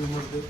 ਲੰਬੀ ਉਮਰ ਦੇ।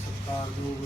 ਸਤਿਕਾਰਯੋਗ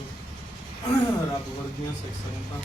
ਰੱਬ ਵਰਗੀਆਂ ਸਿੱਖ ਸੰਗਤਾਂ,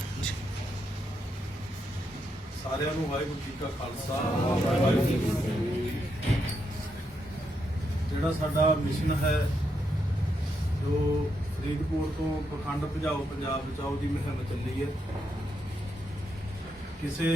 ਸਾਰਿਆਂ ਨੂੰ ਵਾਹਿਗੁਰੂ ਜੀ ਕਾ ਖਾਲਸਾ। ਵਾਹਿਗੁਰੂ ਜੀ ਕੀ ਫਤਿਹ ਜਿਹੜਾ ਸਾਡਾ ਮਿਸ਼ਨ ਹੈ, ਜੋ ਫਰੀਦਕੋਟ ਤੋਂ ਪਖੰਡ ਭਜਾਓ ਪੰਜਾਬ ਬਚਾਓ ਦੀ ਮੁਹਿੰਮ ਚੱਲੀ ਹੈ। ਕਿਸੇ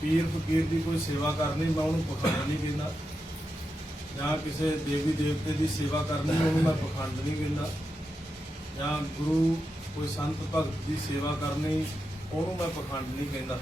ਪੀਰ ਫਕੀਰ ਦੀ ਕੋਈ ਸੇਵਾ ਕਰਨੀ, ਮੈਂ ਉਹਨੂੰ ਪਖੰਡ ਨਹੀਂ ਕਹਿੰਦਾ ਜਾਂ ਕਿਸੇ ਦੇਵੀ ਦੇਵਤੇ ਦੀ ਸੇਵਾ ਕਰਨੀ ਉਹਨੂੰ ਮੈਂ ਪਖੰਡ ਨਹੀਂ ਕਹਿੰਦਾ ਜਾਂ ਗੁਰੂ ਕੋਈ ਸੰਤ ਭਗਤ ਦੀ ਸੇਵਾ ਕਰਨੀ, ਉਹਨੂੰ ਮੈਂ ਪਖੰਡ ਨਹੀਂ ਕਹਿੰਦਾ।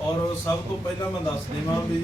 ਔਰ ਸਭ ਤੋਂ ਪਹਿਲਾਂ ਮੈਂ ਦੱਸ ਦੇਵਾਂ ਵੀ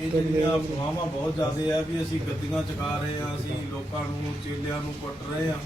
ਇਹ ਜਿਹੜੀਆਂ ਅਫਵਾਹਾਂ ਬਹੁਤ ਜ਼ਿਆਦਾ ਆ ਵੀ ਅਸੀਂ ਗੱਦੀਆਂ ਚਕਾ ਰਹੇ ਆ ਅਸੀਂ ਲੋਕਾਂ ਨੂੰ, ਚੇਲਿਆਂ ਨੂੰ ਕੁੱਟ ਰਹੇ ਆ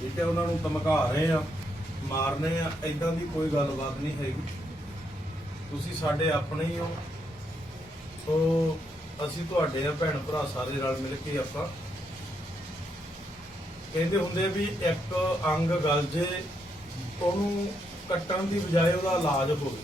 ਠੀਕ ਹੈ, ਉਹਨਾਂ ਨੂੰ ਧਮਕਾ ਰਹੇ ਆ ਮਾਰਨੇ ਆ ਐਦਾਂ ਦੀ ਕੋਈ ਗੱਲਬਾਤ ਨਹੀਂ ਹੈਗੀ। ਤੁਸੀਂ ਸਾਡੇ ਆਪਣੇ ਹੀ ਹੋ। ਸੋ ਅਸੀਂ ਤੁਹਾਡੇ ਆ ਭੈਣ ਭਰਾ ਸਾਰੇ ਰਲ ਮਿਲ ਕੇ ਆਪਾਂ। ਕਹਿੰਦੇ ਹੁੰਦੇ ਵੀ ਇੱਕ ਅੰਗ ਗਲ ਜੇ, ਉਹਨੂੰ ਕੱਟਣ ਦੀ ਬਜਾਏ ਉਹਦਾ ਇਲਾਜ ਹੋਵੇ।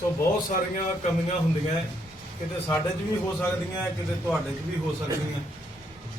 ਸੋ ਬਹੁਤ ਸਾਰੀਆਂ ਕਮੀਆਂ ਹੁੰਦੀਆਂ ਕਿਤੇ ਸਾਡੇ 'ਚ ਵੀ ਹੋ ਸਕਦੀਆਂ, ਕਿਤੇ ਤੁਹਾਡੇ 'ਚ ਵੀ ਹੋ ਸਕਦੀਆਂ।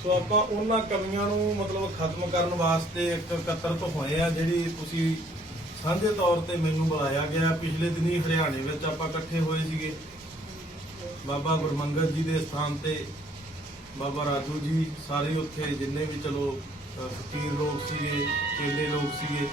ਸੋ ਆਪਾਂ ਉਹਨਾਂ ਕਮੀਆਂ ਨੂੰ ਮਤਲਬ ਖਤਮ ਕਰਨ ਵਾਸਤੇ ਇੱਕ ਕਤਰਤ ਹੋਏ ਆ, ਜਿਹੜੀ ਤੁਸੀਂ ਸਾਂਝੇ ਤੌਰ ਤੇ ਮੈਨੂੰ ਬੁਲਾਇਆ ਗਿਆ। ਪਿਛਲੇ ਦਿਨੀ ਹਰਿਆਣੇ ਵਿੱਚ ਆਪਾਂ ਇਕੱਠੇ ਹੋਏ ਸੀਗੇ। ਬਾਬਾ ਗੁਰਮੰਗਲ ਜੀ ਦੇ ਸਥਾਨ ਤੇ ਬਾਬਾ ਰਾਜੂ ਜੀ ਸਾਰੇ ਉੱਥੇ ਜਿੰਨੇ ਵੀ ਚਲੋ ਫਕੀਰ ਲੋਕ ਸੀਗੇ ਚੇਲੇ ਲੋਕ ਸੀਗੇ।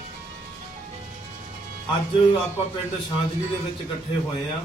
ਅੱਜ ਆਪਾਂ ਪਿੰਡ ਸ਼ਾਂਜਲੀ ਦੇ ਵਿੱਚ ਇਕੱਠੇ ਹੋਏ ਆ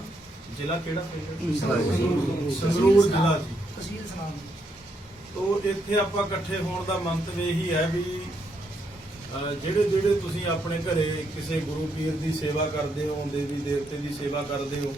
ਜ਼ਿਲ੍ਹਾ ਕਿਹੜਾ? ਪਿੰਡ ਸੰਗਰੂਰ ਜ਼ਿਲ੍ਹਾ ਜੀ। ਤਹਿਸੀਲ ਸਨਾਮ ਤੋ ਇੱਥੇ ਆਪਾਂ ਇਕੱਠੇ ਹੋਣ ਦਾ ਮੰਤਵ ਇਹੀ ਹੈ ਵੀ ਜਿਹੜੇ ਜਿਹੜੇ ਤੁਸੀਂ ਆਪਣੇ ਘਰੇ ਕਿਸੇ ਗੁਰੂ ਪੀਰ ਦੀ ਸੇਵਾ ਕਰਦੇ ਹੋ, ਦੇਵੀ ਦੇਵਤੇ ਦੀ ਸੇਵਾ ਕਰਦੇ ਹੋ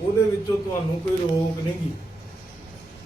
ਉਹਦੇ ਵਿੱਚੋਂ ਤੁਹਾਨੂੰ ਕੋਈ ਰੋਕ ਨਹੀਂਗੀ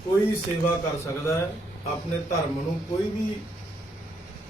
ਕੋਈ ਸੇਵਾ ਕਰ ਸਕਦਾ ਹੈ ਆਪਣੇ ਧਰਮ ਨੂੰ ਕੋਈ ਵੀ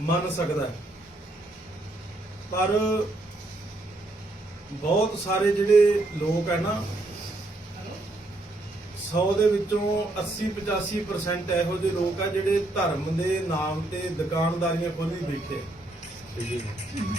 ਮੰਨ ਸਕਦਾ ਹੈ। ਪਰ ਬਹੁਤ ਸਾਰੇ ਜਿਹੜੇ ਲੋਕ ਹੈ ਨਾ 100 ਦੇ ਵਿੱਚੋਂ 80 85% ਇਹੋ ਜਿਹੇ ਲੋਕ ਆ ਜਿਹੜੇ ਧਰਮ ਦੇ ਨਾਮ ਤੇ ਦੁਕਾਨਦਾਰੀਆਂ ਖੋਲ੍ਹੀ ਬੈਠੇ।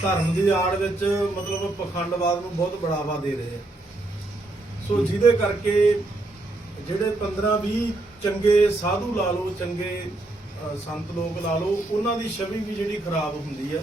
ਧਰਮ ਦੀ ਆੜ ਵਿੱਚ ਮਤਲਬ ਪਖੰਡਵਾਦ ਨੂੰ ਬਹੁਤ ਬੜਾਵਾ ਦੇ ਰਹੇ ਆ। ਸੋ ਜਿਹਦੇ ਕਰਕੇ ਜਿਹੜੇ 15 20 ਚੰਗੇ ਸਾਧੂ ਲਾ ਲਓ ਚੰਗੇ ਸੰਤ ਲੋਕ ਲਾ ਲਓ ਉਹਨਾਂ ਦੀ ਛਵੀ ਵੀ ਜਿਹੜੀ ਖਰਾਬ ਹੁੰਦੀ ਆ।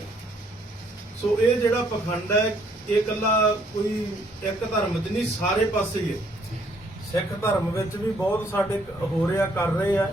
ਸੋ ਇਹ ਜਿਹੜਾ ਪਖੰਡ ਹੈ ਇਹ ਇਕੱਲਾ ਕੋਈ ਇੱਕ ਧਰਮ 'ਚ ਨਹੀਂ ਸਾਰੇ ਪਾਸੇ ਹੀ ਹੈ। ਸਿੱਖ ਧਰਮ ਵਿੱਚ ਵੀ ਬਹੁਤ ਸਾਡੇ ਹੋ ਰਿਹਾ ਕਰ ਰਹੇ ਆ।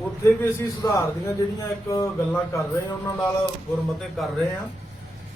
ਉੱਥੇ ਵੀ ਅਸੀਂ ਸੁਧਾਰ ਦੀਆਂ ਜਿਹੜੀਆਂ ਇੱਕ ਗੱਲਾਂ ਕਰ ਰਹੇ ਆ ਉਹਨਾਂ ਨਾਲ ਗੁਰਮਤੇ ਕਰ ਰਹੇ ਆ।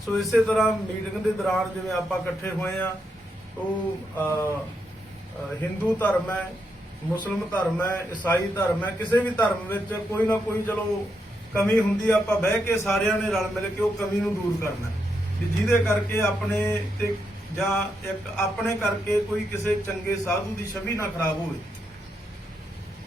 ਸੋ ਇਸੇ ਤਰ੍ਹਾਂ ਮੀਟਿੰਗ ਦੇ ਦੌਰਾਨ ਜਿਵੇਂ ਆਪਾਂ ਇਕੱਠੇ ਹੋਏ ਆ ਉਹ ਹਿੰਦੂ ਧਰਮ ਹੈ, ਮੁਸਲਮ ਧਰਮ ਹੈ, ਈਸਾਈ ਧਰਮ ਹੈ, ਕਿਸੇ ਵੀ ਧਰਮ ਵਿੱਚ ਕੋਈ ਨਾ ਕੋਈ ਚਲੋ ਕਮੀ ਹੁੰਦੀ ਆਪਾਂ ਬਹਿ ਕੇ ਸਾਰਿਆਂ ਨੇ ਰਲ ਮਿਲ ਕੇ ਉਹ ਕਮੀ ਨੂੰ ਦੂਰ ਕਰਨਾ ਹੈ। ਜਿਹਦੇ ਕਰਕੇ ਆਪਣੇ ਤੇ ਜਾਂ ਇੱਕ ਆਪਣੇ ਕਰਕੇ ਕੋਈ ਕਿਸੇ ਚੰਗੇ ਸਾਧੂ ਦੀ ਛਵੀ ਨਾ ਖਰਾਬ ਹੋਵੇ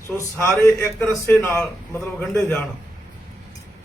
ਸੋ ਸਾਰੇ ਇੱਕ ਰੱਸੇ ਨਾਲ ਮਤਲਬ ਗੰਢੇ ਜਾਣ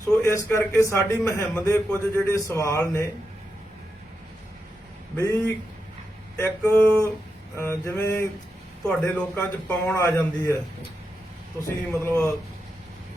ਸੋ ਇਸ ਕਰਕੇ ਸਾਡੀ ਮੁਹਿੰਮ ਦੇ ਕੁਝ ਜਿਹੜੇ ਸਵਾਲ ਨੇ, ਵੀ ਇੱਕ ਜਿਵੇਂ ਤੁਹਾਡੇ ਲੋਕਾਂ 'ਚ ਪਾਉਣ ਆ ਜਾਂਦੀ ਹੈ। ਤੁਸੀਂ ਮਤਲਬ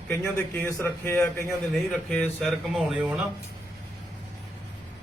ਕਈਆਂ ਦੇ ਕੇਸ ਰੱਖੇ ਆ, ਕਈਆਂ ਦੇ ਨਹੀਂ ਰੱਖੇ, ਸਿਰ ਘਮਾਉਣੇ ਹੋ ਨਾ।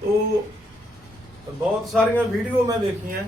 ਉਹ ਬਹੁਤ ਸਾਰੀਆਂ ਵੀਡੀਓ ਮੈਂ ਵੇਖੀਆਂ।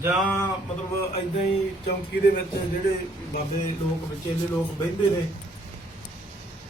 ਜਾਂ ਮਤਲਬ ਐਦਾਂ ਹੀ ਚੌਂਕੀ ਦੇ ਵਿੱਚ ਜਿਹੜੇ ਬਾਬੇ ਲੋਕ, ਵਿਚੇਲੇ ਲੋਕ ਬਹਿੰਦੇ ਨੇ,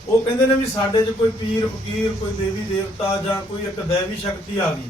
ਉਹ ਕਹਿੰਦੇ ਨੇ ਵੀ ਸਾਡੇ 'ਚ ਕੋਈ ਪੀਰ, ਫਕੀਰ, ਕੋਈ ਦੇਵੀ ਦੇਵਤਾ ਜਾਂ ਕੋਈ ਇੱਕ ਦੇਵੀ ਸ਼ਕਤੀ ਆ ਗਈ।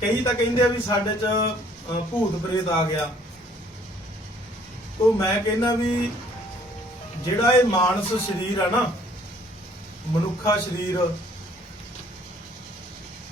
ਕਈ ਤਾਂ ਕਹਿੰਦੇ ਆ ਵੀ ਸਾਡੇ 'ਚ ਅ, ਭੂਤ ਪ੍ਰੇਤ ਆ ਗਿਆ। ਉਹ ਮੈਂ ਕਹਿੰਦਾ ਵੀ ਜਿਹੜਾ ਇਹ ਮਾਨਸ ਸਰੀਰ ਆ ਨਾ ਮਨੁੱਖਾ ਸਰੀਰ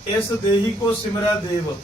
ਇਸ ਦੇਹੀ ਕੋ ਸਿਮਰੈ ਦੇਵ।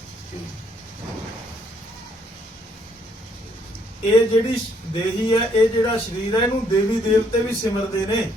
ਇਹ ਜਿਹੜੀ ਦੇਹੀ ਹੈ ਇਹ ਜਿਹੜਾ ਸਰੀਰ ਹੈ ਇਹਨੂੰ ਦੇਵੀ ਦੇਵਤੇ ਵੀ ਸਿਮਰਦੇ ਨੇ।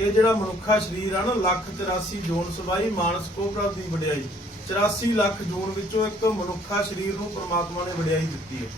ਇਹ ਜਿਹੜਾ ਮਨੁੱਖਾ ਸਰੀਰ ਆ ਨਾ ਲੱਖ 84 ਜੋਨ ਸਵਾਈ ਮਾਨਸ ਕੋ ਪ੍ਰਭ ਦੀ ਵਡਿਆਈ। 84 ਲੱਖ ਜੂਨ ਵਿੱਚੋਂ ਇੱਕ ਮਨੁੱਖਾ ਸਰੀਰ ਨੂੰ ਪ੍ਰਮਾਤਮਾ ਨੇ ਵਡਿਆਈ ਦਿੱਤੀ ਹੈ।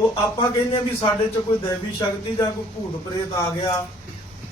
ਉਹ ਆਪਾਂ ਕਹਿੰਦੇ ਆ ਵੀ ਸਾਡੇ 'ਚ ਕੋਈ ਦੇਵੀ ਸ਼ਕਤੀ ਜਾਂ ਕੋਈ ਭੂਤ ਪ੍ਰੇਤ ਆ ਗਿਆ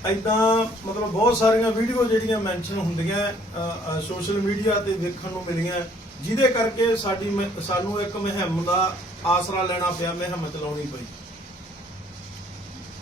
ਐਦਾਂ ਮਤਲਬ ਬਹੁਤ ਸਾਰੀਆਂ ਵੀਡੀਓ ਜਿਹੜੀਆਂ ਮੈਂਸ਼ਨ ਹੁੰਦੀਆਂ ਸੋਸ਼ਲ ਮੀਡੀਆ ਤੇ ਦੇਖਣ ਨੂੰ ਮਿਲੀਆਂ, ਜਿਹਦੇ ਕਰਕੇ ਸਾਡੀ ਸਾਨੂੰ ਇੱਕ ਮੁਹਿੰਮ ਦਾ ਆਸਰਾ ਲੈਣਾ ਪਿਆ, ਮੁਹਿੰਮ ਚਲਾਉਣੀ ਪਈ।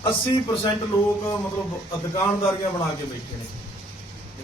80% ਲੋਕ ਮਤਲਬ ਦੁਕਾਨਦਾਰੀਆਂ ਬਣਾ ਕੇ ਬੈਠੇ ਨੇ।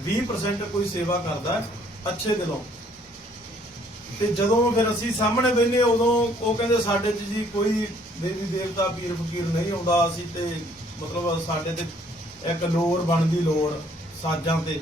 20% ਕੋਈ ਸੇਵਾ ਕਰਦਾ ਹੈ, ਅੱਛੇ ਦਿਲੋਂ। ਤੇ ਜਦੋਂ ਫਿਰ ਅਸੀਂ ਸਾਹਮਣੇ ਬੈਠੇ ਉਦੋਂ ਉਹ ਕਹਿੰਦੇ ਸਾਡੇ 'ਚ ਜੀ ਕੋਈ ਦੇਵੀ ਦੇਵਤਾ ਪੀਰ ਫਕੀਰ ਨਹੀਂ ਆਉਂਦਾ ਅਸੀਂ ਤੇ ਮਤਲਬ ਸਾਡੇ ਤੇ ਇੱਕ ਲੋਰ ਬਣਦੀ ਲੋਰ ਸਾਜਾਂ ਤੇ।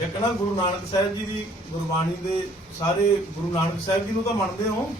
ਇੱਕ ਨਾ ਗੁਰੂ ਨਾਨਕ ਸਾਹਿਬ ਜੀ ਦੀ ਗੁਰਬਾਣੀ ਦੇ ਸਾਰੇ ਗੁਰੂ ਨਾਨਕ ਸਾਹਿਬ ਜੀ ਨੂੰ ਤਾਂ ਮੰਨਦੇ ਹੋ?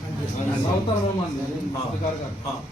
ਸਭ ਧਰਮ ਮੰਨਦੇ ਹਾਂ। ਸਤਿਕਾਰ ਕਰਦੇ ਹਾਂ।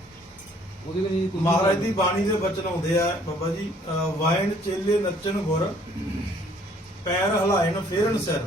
ਉਹਦੇ ਵਿੱਚ ਮਹਾਰਾਜ ਦੀ ਬਾਣੀ ਦੇ ਬਚਨ ਆਉਂਦੇ ਆ ਬਾਬਾ ਜੀ ਵਾਇਣ ਚੇਲੇ ਨੱਚਣ ਗੁਰ ਪੈਰ ਹਲਾਇਣ ਫੇਰਨ ਸਿਰ।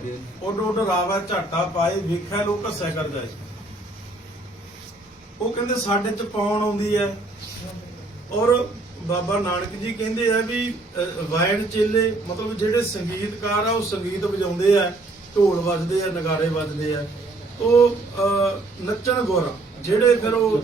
ਉੱਡ ਉੱਡ ਰਾਵਾ ਝਾਟਾ ਪਾਏ, ਵੇਖਿਆ ਲੋਕ ਹੱਸਿਆ ਕਰ ਜਾਏ ਉਹ ਕਹਿੰਦੇ, ਸਾਡੇ ਚ ਪਾਉਣ ਆਉਂਦੀ ਹੈ ਔਰ ਬਾਬਾ ਨਾਨਕ ਜੀ ਕਹਿੰਦੇ ਆ ਵੀ ਵਾਇਣ ਚੇਲੇ, ਮਤਲਬ ਜਿਹੜੇ ਸੰਗੀਤਕਾਰ ਆ, ਉਹ ਸੰਗੀਤ ਵਜਾਉਂਦੇ ਆ, ਢੋਲ ਵੱਜਦੇ ਆ, ਨਗਾਰੇ ਵੱਜਦੇ ਆ। ਉਹ ਨੱਚਣ ਗੁਰ, ਜਿਹੜੇ ਫਿਰ ਉਹ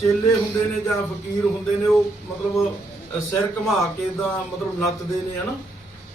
ਚੇਲੇ ਹੁੰਦੇ ਨੇ ਜਾਂ ਫਕੀਰ ਹੁੰਦੇ ਨੇ, ਉਹ ਮਤਲਬ ਸਿਰ ਘੁਮਾ ਕੇ ਦਾ ਮਤਲਬ ਨੱਚਦੇ ਨੇ, ਹਨਾ?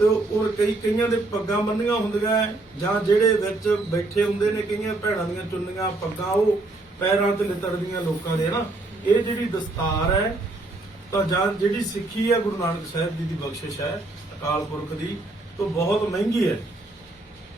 ਤੇ ਉਹ ਕਈ ਕਈਆਂ ਦੇ ਪੱਗਾਂ ਬੰਨੀਆਂ ਹੁੰਦੀਆਂ ਜਾਂ ਜਿਹੜੇ ਵਿੱਚ ਬੈਠੇ ਹੁੰਦੇ ਨੇ, ਕਈਆਂ ਭੈਣਾਂ ਦੀਆਂ ਚੁੰਨੀਆਂ, ਪੱਗਾਂ, ਉਹ ਪੈਰਾਂ ਤੇ ਲਿਤੜਦੀਆਂ ਲੋਕਾਂ ਦੇ ਹਨਾ ਇਹ ਜਿਹੜੀ ਦਸਤਾਰ ਹੈ ਤਾਂ ਜਾਂ ਜਿਹੜੀ ਸਿੱਖੀ ਹੈ ਗੁਰੂ ਨਾਨਕ ਸਾਹਿਬ ਜੀ ਦੀ ਬਖਸ਼ਿਸ਼ ਹੈ ਅਕਾਲ ਪੁਰਖ ਦੀ ਤੋਂ ਬਹੁਤ ਮਹਿੰਗੀ ਹੈ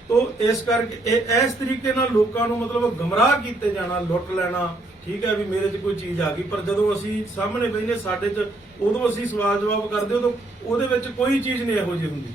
ਤੋਂ ਇਸ ਕਰਕੇ ਇਹ ਇਸ ਤਰੀਕੇ ਨਾਲ ਲੋਕਾਂ ਨੂੰ ਮਤਲਬ ਗਮਰਾਹ ਕੀਤੇ ਜਾਣਾ ਲੁੱਟ ਲੈਣਾ ਠੀਕ ਹੈ ਵੀ ਮੇਰੇ 'ਚ ਕੋਈ ਚੀਜ਼ ਆ ਗਈ ਪਰ ਜਦੋਂ ਅਸੀਂ ਸਾਹਮਣੇ ਬੈਠੇ ਸਾਡੇ 'ਚ ਉਦੋਂ ਅਸੀਂ ਸਵਾਲ ਜਵਾਬ ਕਰਦੇ ਉਦੋਂ ਉਹਦੇ ਵਿੱਚ ਕੋਈ ਚੀਜ਼ ਨਹੀਂ ਇਹੋ ਜਿਹੀ ਹੁੰਦੀ।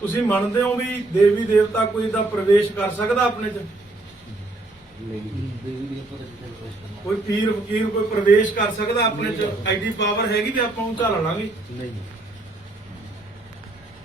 ਤੁਸੀਂ ਮੰਨਦੇ ਹੋ ਵੀ ਦੇਵੀ ਦੇਵਤਾ ਕੋਈ ਦਾ ਪ੍ਰਵੇਸ਼ ਕਰ ਸਕਦਾ ਆਪਣੇ 'ਚ? ਕੋਈ ਪੀਰ ਫਕੀਰ ਕੋਈ ਪ੍ਰਵੇਸ਼ ਕਰ ਸਕਦਾ ਆਪਣੇ 'ਚ? ਐਡੀ ਪਾਵਰ ਹੈਗੀ ਵੀ ਆਪਾਂ ਉਹ ਝਾਲ ਲਾਂਗੇ? ਨਹੀਂ।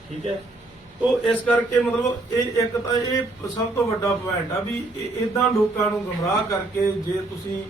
ਠੀਕ ਹੈ? ਤੋ ਇਸ ਕਰਕੇ ਮਤਲਬ ਇਹ ਇੱਕ ਤਾਂ ਇਹ ਸਭ ਤੋਂ ਵੱਡਾ ਪੁਆਇੰਟ ਆ ਵੀ ਇਦਾਂ ਲੋਕਾਂ ਨੂੰ ਗਮਰਾਹ ਕਰਕੇ ਜੇ ਤੁਸੀਂ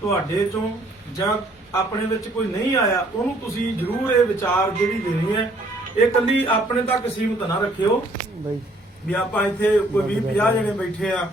ਤੁਹਾਡੇ ਚੋਂ ਜਾਂ ਆਪਣੇ ਵਿੱਚ ਕੋਈ ਨਹੀਂ ਆਇਆ ਉਹਨੂੰ ਤੁਸੀਂ ਜ਼ਰੂਰ ਇਹ ਵਿਚਾਰ ਜਿਹੜੀ ਦੇਣੀ ਹੈ ਇਹ ਕੱਲੀ ਆਪਣੇ ਤੱਕ ਸੀਮਤ ਨਾ ਰੱਖਿਓ। ਵੀ ਆਪਾਂ ਇੱਥੇ ਕੋਈ 20 50 ਜਣੇ ਬੈਠੇ ਆ।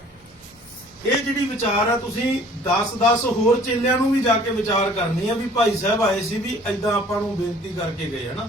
ਇਹ ਜਿਹੜੀ ਵਿਚਾਰ ਆ ਤੁਸੀਂ 10 10 ਹੋਰ ਚੇਲਿਆਂ ਨੂੰ ਵੀ ਜਾ ਕੇ ਵਿਚਾਰ ਕਰਨੀ ਆ ਵੀ ਭਾਈ ਸਾਹਿਬ ਆਏ ਸੀ ਵੀ ਐਦਾਂ ਆਪਾਂ ਨੂੰ ਬੇਨਤੀ ਕਰਕੇ ਗਏ ਹਨਾ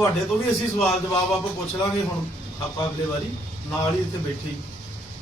ਤੁਹਾਡੇ ਤੋਂ ਵੀ ਅਸੀਂ ਸਵਾਲ ਜਵਾਬ ਆਪਾਂ ਪੁੱਛ ਲਾਂਗੇ ਹੁਣ ਆਪਾਂ ਅਗਲੇ ਵਾਰੀ ਨਾਲ ਹੀ ਇੱਥੇ ਬੈਠੀ।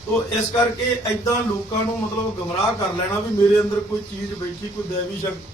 ਤੋ ਇਸ ਕਰਕੇ ਐਦਾਂ ਲੋਕਾਂ ਨੂੰ ਮਤਲਬ ਗਮਰਾਹ ਕਰ ਲੈਣਾ ਵੀ ਮੇਰੇ ਅੰਦਰ ਕੋਈ ਚੀਜ਼ ਬੈਠੀ ਕੋਈ ਦੇਵੀ ਸ਼ਕਤੀ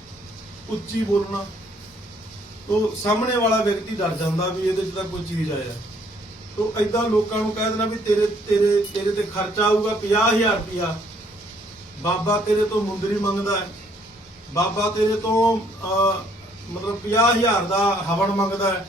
ਉੱਚੀ ਬੋਲਣਾ। ਤੋ ਸਾਹਮਣੇ ਵਾਲਾ ਵਿਅਕਤੀ ਡਰ ਜਾਂਦਾ ਵੀ ਇਹਦੇ 'ਚ ਤਾਂ ਕੋਈ ਚੀਜ਼ ਆਇਆ। ਤੋ ਐਦਾਂ ਲੋਕਾਂ ਨੂੰ ਕਹਿ ਦੇਣਾ ਵੀ ਤੇਰੇ ਤੇਰੇ ਤੇਰੇ ਤੇ ਖਰਚਾ ਆਊਗਾ 50000 ਰੁਪਇਆ। ਬਾਬਾ ਤੇਰੇ ਤੋਂ ਮੁੰਦਰੀ ਮੰਗਦਾ ਹੈ। ਬਾਬਾ ਤੇਰੇ ਤੋਂ ਅਹ, ਮਤਲਬ 50000 ਦਾ ਹਵਨ ਮੰਗਦਾ ਹੈ।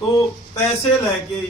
ਤੋ ਪੈਸੇ ਲੈ ਕੇ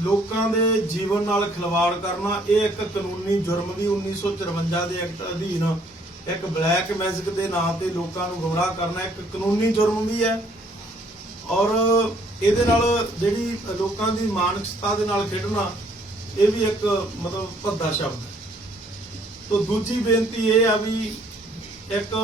ਲੋਕਾਂ ਦੇ ਜੀਵਨ ਨਾਲ ਖਿਲਵਾੜ ਕਰਨਾ, ਇਹ ਇੱਕ ਕਾਨੂੰਨੀ ਜੁਰਮ ਵੀ 1954 ਦੇ ਐਕਟ ਅਧੀਨ ਇੱਕ ਬਲੈਕ ਮੈਜਿਕ ਦੇ ਨਾਂ ਤੇ ਲੋਕਾਂ ਨੂੰ ਗੁੰਮਰਾਹ ਕਰਨਾ ਇੱਕ ਕਾਨੂੰਨੀ ਜੁਰਮ ਵੀ ਹੈ। ਔਰ ਇਹਦੇ ਨਾਲ ਜਿਹੜੀ ਲੋਕਾਂ ਦੀ ਮਾਨਸਿਕਤਾ ਦੇ ਨਾਲ ਖੇਡਣਾ, ਇਹ ਵੀ ਇੱਕ ਮਤਲਬ ਭੱਦਾ ਸ਼ਬਦ ਹੈ। ਤੋ ਦੂਜੀ ਬੇਨਤੀ ਇਹ ਆ ਵੀ ਇੱਕ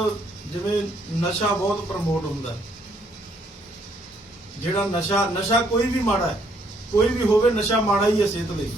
ਜਿਵੇਂ ਨਸ਼ਾ ਬਹੁਤ ਪ੍ਰਮੋਟ ਹੁੰਦਾ ਹੈ। ਜਿਹੜਾ ਨਸ਼ਾ ਨਸ਼ਾ ਕੋਈ ਵੀ ਮਾੜਾ ਹੈ, ਕੋਈ ਵੀ ਹੋਵੇ, ਨਸ਼ਾ ਮਾੜਾ ਹੀ ਹੈ ਸਿਹਤ ਲਈ।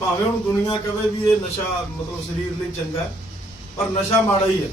ਭਾਵੇਂ ਹੁਣ ਦੁਨੀਆ ਕਵੇ ਵੀ ਇਹ ਨਸ਼ਾ ਮਤਲਬ ਸਰੀਰ ਲਈ ਚੰਗਾ ਹੈ, ਪਰ ਨਸ਼ਾ ਮਾੜਾ ਹੀ ਹੈ।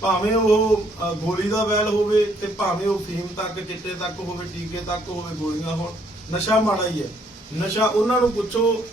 ਭਾਵੇਂ ਉਹ ਗੋਲੀ ਦਾ ਵੈਲ ਹੋਵੇ ਤੇ ਭਾਵੇਂ ਉਹ ਫੀਮ ਤੱਕ, ਚਿੱਟੇ ਤੱਕ ਹੋਵੇ, ਟੀਕੇ ਤੱਕ ਹੋਵੇ, ਗੋਲੀਆਂ ਹੋਣ, ਨਸ਼ਾ ਮਾੜਾ ਹੀ ਹੈ। ਨਸ਼ਾ ਉਹਨਾਂ ਨੂੰ ਪੁੱਛੋ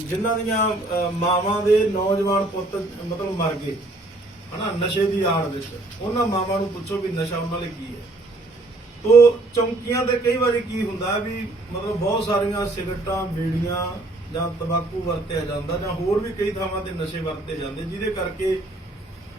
ਜਿਨ੍ਹਾਂ ਦੀਆਂ ਮਾਵਾਂ ਦੇ ਨੌਜਵਾਨ ਪੁੱਤ ਮਤਲਬ ਮਰ ਗਏ, ਹਨਾ, ਨਸ਼ੇ ਦੀ ਆੜ ਵਿੱਚ। ਉਹਨਾਂ ਮਾਵਾਂ ਨੂੰ ਪੁੱਛੋ ਵੀ ਨਸ਼ਾ ਉਹਨਾਂ ਲਈ ਕੀ ਹੈ। ਤੋ ਚੌਂਕੀਆਂ ਤੇ ਕਈ ਵਾਰੀ ਕੀ ਹੁੰਦਾ ਵੀ ਮਤਲਬ ਬਹੁਤ ਸਾਰੀਆਂ ਸਿਗਰਟਾਂ ਬੀੜੀਆਂ ਜਾਂ ਤੰਬਾਕੂ ਵਰਤਿਆ ਜਾਂਦਾ ਜਾਂ ਹੋਰ ਵੀ ਕਈ ਥਾਵਾਂ ਤੇ ਨਸ਼ੇ ਵਰਤੇ ਜਾਂਦੇ ਜਿਹਦੇ ਕਰਕੇ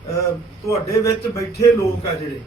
ਅਹ, ਤੁਹਾਡੇ ਵਿੱਚ ਬੈਠੇ ਲੋਕ ਆ ਜਿਹੜੇ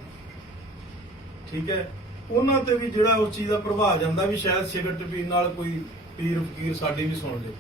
ਠੀਕ ਹੈ ਉਹਨਾਂ ਤੇ ਵੀ ਜਿਹੜਾ ਉਸ ਚੀਜ਼ ਦਾ ਪ੍ਰਭਾਵ ਜਾਂਦਾ ਵੀ ਸ਼ਾਇਦ ਸਿਗਰਟ ਪੀਣ ਨਾਲ ਕੋਈ ਪੀਰ ਫਕੀਰ ਸਾਡੀ ਵੀ ਸੁਣ ਲੇ।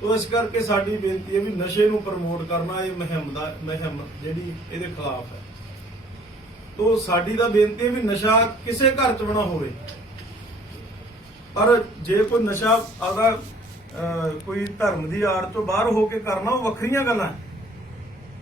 ਤੋ ਇਸ ਕਰਕੇ ਸਾਡੀ ਬੇਨਤੀ ਹੈ ਵੀ ਨਸ਼ੇ ਨੂੰ ਪ੍ਰਮੋਟ ਕਰਨਾ ਇਹ ਮੁਹਿੰਮ ਦਾ ਮੁਹਿੰਮ ਜਿਹੜੀ ਇਹਦੇ ਖਿਲਾਫ ਹੈ। ਤੋ ਸਾਡੀ ਤਾਂ ਬੇਨਤੀ ਹੈ ਵੀ ਨਸ਼ਾ ਕਿਸੇ ਘਰ ਚ ਬਣਾ ਹੋਵੇ। ਪਰ ਜੇ ਕੋਈ ਨਸ਼ਾ ਆਦਾ ਕੋਈ ਧਰਮ ਦੀ ਆੜ ਤੋਂ ਬਾਹਰ ਹੋ ਕੇ ਕਰਨਾ, ਉਹ ਵੱਖਰੀਆਂ ਗੱਲਾਂ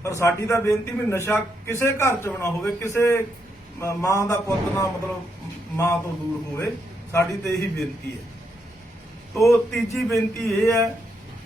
ਪਰ ਸਾਡੀ ਤਾਂ ਬੇਨਤੀ ਵੀ ਨਸ਼ਾ ਕਿਸੇ ਘਰ ਚ ਬਣਾ ਹੋਵੇ, ਕਿਸੇ ਮਾਂ ਦਾ ਪੁੱਤ ਨਾ ਮਤਲਬ ਮਾਂ ਤੋਂ ਦੂਰ ਹੋਵੇ, ਸਾਡੀ ਤੇ ਇਹੀ ਬੇਨਤੀ ਹੈ। ਤੋ ਤੀਜੀ ਬੇਨਤੀ ਇਹ ਹੈ,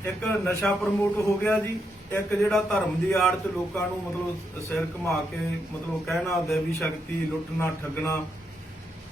ਇੱਕ ਨਸ਼ਾ ਪ੍ਰਮੋਟ ਹੋ ਗਿਆ ਜੀ। ਇੱਕ ਜਿਹੜਾ ਧਰਮ ਦੀ ਆੜ ਚ ਲੋਕਾਂ ਨੂੰ ਮਤਲਬ ਸਿਰ ਘੁਮਾ ਕੇ ਮਤਲਬ ਕਹਿਣਾ ਦੇਵੀ ਸ਼ਕਤੀ, ਲੁੱਟਣਾ, ਠੱਗਣਾ।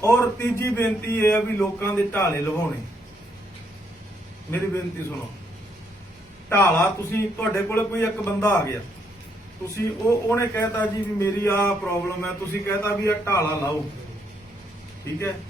ਔਰ ਤੀਜੀ ਬੇਨਤੀ ਇਹ ਆ ਵੀ ਲੋਕਾਂ ਦੇ ਢਾਲੇ ਲਵਾਉਣੇ। ਮੇਰੀ ਬੇਨਤੀ ਸੁਣੋ। ਢਾਲਾ, ਤੁਸੀਂ, ਤੁਹਾਡੇ ਕੋਲ ਕੋਈ ਇੱਕ ਬੰਦਾ ਆ ਗਿਆ। ਤੁਸੀਂ, ਉਹ, ਉਹਨੇ ਕਹਿਤਾ ਜੀ ਵੀ ਮੇਰੀ ਆ ਪ੍ਰੋਬਲਮ ਹੈ। ਤੁਸੀਂ ਕਹਿਤਾ ਵੀ ਇਹ ਢਾਲਾ ਲਾਓ। ਠੀਕ ਹੈ?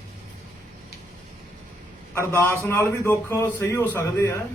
ਅਰਦਾਸ ਨਾਲ ਵੀ ਦੁੱਖ ਸਹੀ ਹੋ ਸਕਦੇ ਆ।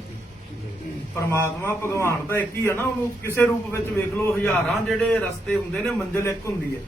ਪਰਮਾਤਮਾ ਭਗਵਾਨ ਤਾਂ ਇੱਕ ਹੀ ਆ ਨਾ, ਉਹਨੂੰ ਕਿਸੇ ਰੂਪ ਵਿੱਚ ਵੇਖ ਲਓ, ਹਜ਼ਾਰਾਂ ਜਿਹੜੇ ਰਸਤੇ ਹੁੰਦੇ ਨੇ, ਮੰਜ਼ਿਲ ਇੱਕ ਹੁੰਦੀ ਹੈ।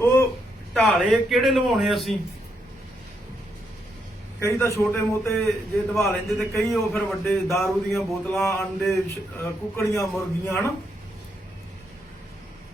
ਉਹ ਢਾਲੇ ਕਿਹੜੇ ਲਵਾਉਣੇ ਅਸੀਂ? ਕਈ ਤਾਂ ਛੋਟੇ ਮੋਟੇ ਜੇ ਦਵਾ ਲੈਂਦੇ ਤੇ ਕਈ ਉਹ ਫਿਰ ਵੱਡੇ दारू ਦੀਆਂ ਬੋਤਲਾਂ, ਅੰਡੇ ਕੁਕੜੀਆਂ, ਮੁਰਗੀਆਂ, ਹਨ?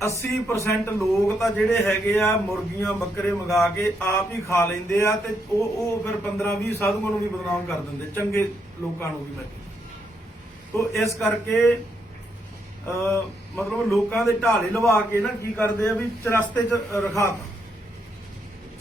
80% ਲੋਕ ਤਾਂ ਜਿਹੜੇ ਹੈਗੇ ਆ, ਮੁਰਗੀਆਂ, ਬੱਕਰੇ ਮੰਗਾ ਕੇ ਆਪ ਹੀ ਖਾ ਲੈਂਦੇ ਆ ਤੇ ਉਹ ਉਹ ਫਿਰ 15 20 ਸਾਧੂਆਂ ਨੂੰ ਵੀ ਬਦਨਾਮ ਕਰ ਦਿੰਦੇ, ਚੰਗੇ ਲੋਕਾਂ ਨੂੰ ਵੀ ਮੈਂ ਤੋ ਇਸ ਕਰਕੇ ਅਹ ਮਤਲਬ ਲੋਕਾਂ ਦੇ ਢਾਲੇ ਲਵਾ ਕੇ ਨਾ ਕੀ ਕਰਦੇ ਆ ਵੀ ਚਰਸਤੇ ਚ ਰਖਾ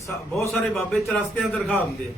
ਬਹੁਤ ਸਾਰੇ ਬਾਬੇ ਚਰਸਤਿਆਂ ਚ ਰਖਾ ਦਿੰਦੇ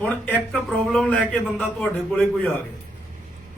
ਹੁਣ ਇੱਕ ਪ੍ਰੋਬਲਮ ਲੈ ਕੇ ਬੰਦਾ ਤੁਹਾਡੇ ਕੋਲੇ ਕੋਈ ਆ ਗਿਆ।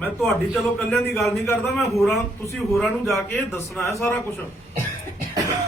ਮੈਂ ਤੁਹਾਡੀ ਚਲੋ ਕੱਲਿਆਂ ਦੀ ਗੱਲ ਨਹੀਂ ਕਰਦਾ, ਮੈਂ ਹੋਰਾਂ, ਤੁਸੀਂ ਹੋਰਾਂ ਨੂੰ ਜਾ ਕੇ ਦੱਸਣਾ ਹੈ ਸਾਰਾ ਕੁਝ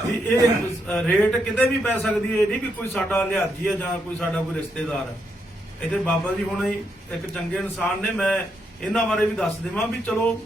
ਵੀ ਇਹ ਰੇਟ ਕਿਤੇ ਵੀ ਪੈ ਸਕਦੀ ਹੈ, ਇਹ ਨਹੀਂ ਵੀ ਕੋਈ ਸਾਡਾ ਲਿਹਾਜੀ ਹੈ ਜਾਂ ਕੋਈ ਸਾਡਾ ਕੋਈ ਰਿਸ਼ਤੇਦਾਰ ਹੈ। ਇਹਦੇ ਬਾਬਾ ਜੀ ਹੁਣ ਇੱਕ ਚੰਗੇ ਇਨਸਾਨ ਨੇ, ਮੈਂ ਇਹਨਾਂ ਬਾਰੇ ਵੀ ਦੱਸ ਦੇਵਾਂ ਵੀ ਚਲੋ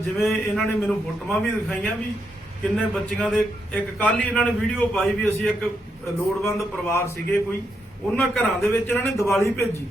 ਜਿਵੇਂ ਇਹਨਾਂ ਨੇ ਮੈਨੂੰ ਫੋਟੋਆਂ ਵੀ ਦਿਖਾਈਆਂ ਵੀ ਕਿੰਨੇ ਬੱਚੀਆਂ ਦੇ, ਇੱਕ ਕੱਲ ਹੀ ਇਹਨਾਂ ਨੇ ਵੀਡੀਓ ਪਾਈ ਵੀ ਅਸੀਂ ਇੱਕ ਲੋੜਵੰਦ ਪਰਿਵਾਰ ਸੀਗੇ ਕੋਈ, ਉਹਨਾਂ ਘਰਾਂ ਦੇ ਵਿੱਚ ਇਹਨਾਂ ਨੇ ਦੀਵਾਲੀ ਭੇਜੀ,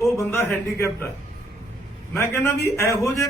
ਉਹ ਬੰਦਾ ਹੈਂਡੀਕੈਪਟ ਹੈ ਮੈਂ ਕਹਿੰਦਾ ਵੀ ਇਹੋ ਜੇ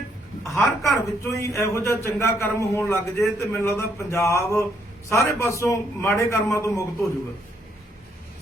ਹਰ ਘਰ ਵਿੱਚੋਂ ਹੀ ਇਹੋ ਜਿਹਾ ਚੰਗਾ ਕਰਮ ਹੋਣ ਲੱਗ ਜੇ ਤੇ ਮੈਨੂੰ ਲੱਗਦਾ ਪੰਜਾਬ ਸਾਰੇ ਪਾਸੋਂ ਮਾੜੇ ਕਰਮਾਂ ਤੋਂ ਮੁਕਤ ਹੋ ਜਾਊਗਾ।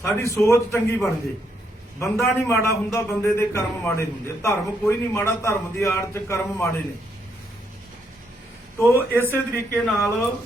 ਸਾਡੀ ਸੋਚ ਚੰਗੀ ਬਣ ਜੇ। ਬੰਦਾ ਨਹੀਂ ਮਾੜਾ ਹੁੰਦਾ, ਬੰਦੇ ਦੇ ਕਰਮ ਮਾੜੇ ਹੁੰਦੇ ਧਰਮ ਕੋਈ ਨਹੀਂ ਮਾੜਾ, ਧਰਮ ਦੀ ਆੜ 'ਚ ਕਰਮ ਮਾੜੇ ਨੇ। ਤੋ ਇਸੇ ਤਰੀਕੇ ਨਾਲ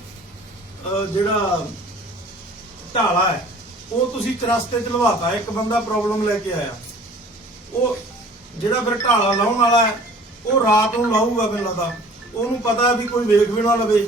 ਜਿਹੜਾ ਢਾਲਾ ਹੈ, ਉਹ ਤੁਸੀਂ ਚਰਸਤੇ ਚ ਲਵਾਤਾ। ਇੱਕ ਬੰਦਾ ਪ੍ਰੋਬਲਮ ਲੈ ਕੇ ਆਇਆ। ਉਹ ਜਿਹੜਾ ਫਿਰ ਢਾਲਾ ਲਾਉਣ ਵਾਲਾ ਹੈ, ਉਹ ਰਾਤ ਨੂੰ ਲਾਊਗਾ ਮੈਨੂੰ ਲੱਗਦਾ। ਉਹਨੂੰ ਪਤਾ ਵੀ ਕੋਈ ਵੇਖ ਵੀ ਨਾ ਲਵੇ।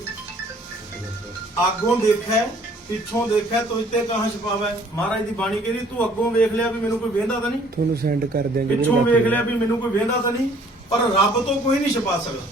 ਅੱਗੋਂ ਦੇਖਿਆ ਪਿੱਛੋਂ ਦੇਖਿਆ ਤੋ ਇੱਥੇ ਕਹਾਂ ਛਪਾਵਾ ਮਹਾਰਾਜ ਦੀ ਬਾਣੀ ਕਹਿੰਦੀ ਤੂੰ ਅੱਗੋਂ ਵੇਖ ਲਿਆ ਵੀ ਮੈਨੂੰ ਕੋਈ ਵੇਂਦਾ ਤਾਂ ਨਹੀਂ? ਤੁਹਾਨੂੰ ਸੈਂਡ ਕਰ ਦਿਆਂਗੇ ਪਿੱਛੋਂ ਵੇਖ ਲਿਆ ਵੀ ਮੈਨੂੰ ਕੋਈ ਵੇਂਦਾ ਤਾਂ ਨਹੀਂ ਪਰ ਰੱਬ ਤੋਂ ਕੋਈ ਨਹੀਂ ਛਪਾ ਸਕਦਾ।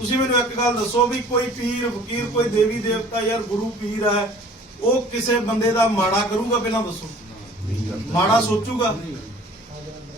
ਤੁਸੀਂ ਮੈਨੂੰ ਇੱਕ ਗੱਲ ਦੱਸੋ ਵੀ ਕੋਈ ਪੀਰ ਫਕੀਰ ਕੋਈ ਦੇਵੀ ਦੇਵਤਾ ਯਾਰ ਗੁਰੂ ਪੀਰ ਹੈ ਉਹ ਕਿਸੇ ਬੰਦੇ ਦਾ ਮਾੜਾ ਕਰੂਗਾ ਪਹਿਲਾਂ ਦੱਸੋ? ਮਾੜਾ ਸੋਚੂਗਾ?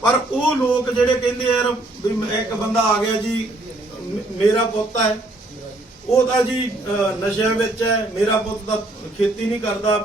ਪਰ ਉਹ ਲੋਕ ਜਿਹੜੇ ਕਹਿੰਦੇ ਯਾਰ ਵੀ ਇੱਕ ਬੰਦਾ ਆ ਗਿਆ ਜੀ ਮੇਰਾ ਪੁੱਤ ਹੈ ਉਹ ਤਾਂ ਜੀ ਨਸ਼ਿਆਂ ਵਿੱਚ ਹੈ, ਮੇਰਾ ਪੁੱਤ ਤਾਂ ਖੇਤੀ ਨਹੀਂ ਕਰਦਾ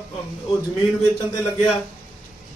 ਉਹ ਜ਼ਮੀਨ ਵੇਚਣ ਤੇ ਲੱਗਿਆ।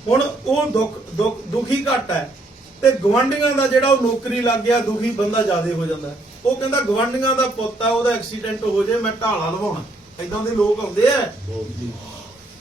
ਹੁਣ ਉਹ ਦੁੱਖ, ਦੁਖੀ ਘੱਟ ਹੈ। ਤੇ ਗਵੰਡੀਆਂ ਦਾ ਜਿਹੜਾ ਉਹ ਨੌਕਰੀ ਲੱਗ ਗਿਆ, ਦੁਖੀ ਬੰਦਾ ਜ਼ਿਆਦਾ ਹੋ ਜਾਂਦਾ। ਉਹ ਕਹਿੰਦਾ ਗਵੰਡੀਆਂ ਦਾ ਪੁੱਤ ਆ, ਉਹਦਾ ਐਕਸੀਡੈਂਟ ਹੋ ਜੇ, ਮੈਂ ਢਾਲਾ ਲਵਾਉਣਾ। ਇਦਾਂ ਦੇ ਲੋਕ ਆਉਂਦੇ ਆ।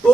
ਤੋ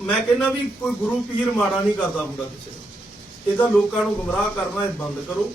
ਮੈਂ ਕਹਿੰਦਾ ਵੀ ਕੋਈ ਗੁਰੂ ਪੀਰ ਮਾੜਾ ਨਹੀਂ ਕਰਦਾ ਹੁੰਦਾ ਕਿਸੇ ਨੂੰ। ਇਹਦਾ ਲੋਕਾਂ ਨੂੰ ਗੁੰਮਰਾਹ ਕਰਨਾ ਇਹ ਬੰਦ ਕਰੋ।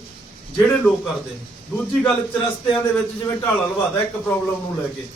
ਜਿਹੜੇ ਲੋਕ ਕਰਦੇ ਨੇ। ਦੂਜੀ ਗੱਲ, ਚਰਸਤਿਆਂ ਦੇ ਵਿੱਚ ਜਿਵੇਂ ਢਾਲਾ ਲਵਾਦਾ, ਇੱਕ ਪ੍ਰੋਬਲਮ ਨੂੰ ਲੈ ਕੇ।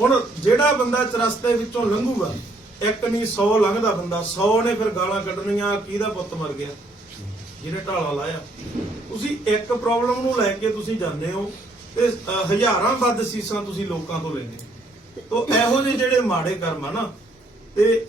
ਹੁਣ ਜਿਹੜਾ ਬੰਦਾ ਚਰਸਤੇ ਵਿੱਚੋਂ ਲੰਘੂਗਾ, ਇੱਕ ਨਹੀਂ 100 ਲੰਘਦਾ ਬੰਦਾ। 100 ਨੇ ਫਿਰ ਗਾਲਾਂ ਕੱਢਣੀਆਂ, ਕਿਹਦਾ ਪੁੱਤ ਮਰ ਗਿਆ? ਜਿਹਨੇ ਢਾਲਾ ਲਾਇਆ। ਤੁਸੀਂ ਇੱਕ ਪ੍ਰੋਬਲਮ ਨੂੰ ਲੈ ਕੇ ਤੁਸੀਂ ਜਾਂਦੇ ਹੋ ਤੇ ਹਜ਼ਾਰਾਂ ਵੱਧ ਸੀਸਾਂ ਤੁਸੀਂ ਲੋਕਾਂ ਤੋਂ ਲੈਂਦੇ ਹੋ। ਇਹੋ ਜਿਹੇ ਜਿਹੜੇ ਮਾੜੇ ਕਰਮ ਆ ਨਾ, ਤੇ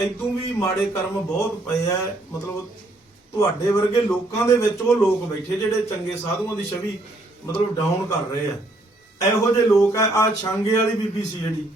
ਇਦੋਂ ਵੀ ਮਾੜੇ ਕਰਮ ਬਹੁਤ ਪਏ ਆ। ਮਤਲਬ ਤੁਹਾਡੇ ਵਰਗੇ ਲੋਕਾਂ ਦੇ ਵਿੱਚ ਉਹ ਲੋਕ ਬੈਠੇ ਜਿਹੜੇ ਚੰਗੇ ਸਾਧੂਆਂ ਦੀ ਛਵੀ ਮਤਲਬ ਡਾਊਨ ਕਰ ਰਹੇ ਆ। ਇਹੋ ਜਿਹੇ ਲੋਕ ਆ ਆ ਛਾਂਗੇ ਵਾਲੀ ਬੀਬੀ ਸੀ ਜਿਹੜੀ।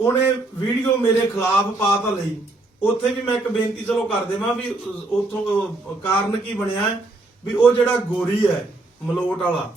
ਉਹਨੇ ਵੀਡੀਓ ਮੇਰੇ ਖਿਲਾਫ ਪਾ ਤਾਂ ਲਈ। ਉੱਥੇ ਵੀ ਮੈਂ ਇੱਕ ਬੇਨਤੀ ਚਲੋ ਕਰ ਦੇਵਾਂ ਵੀ ਉਥੋਂ ਕਾਰਨ ਕੀ ਬਣਿਆ ਹੈ? ਵੀ ਉਹ ਜਿਹੜਾ ਗੋਰੀ ਹੈ, ਮਲੋਟ ਵਾਲਾ,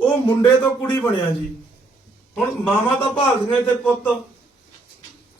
ਉਹ ਮੁੰਡੇ ਤੋਂ ਕੁੜੀ ਬਣਿਆ ਜੀ। ਹੁਣ ਮਾਵਾ ਤਾਂ ਭਾਲਦੀਆਂ ਇੱਥੇ ਪੁੱਤ।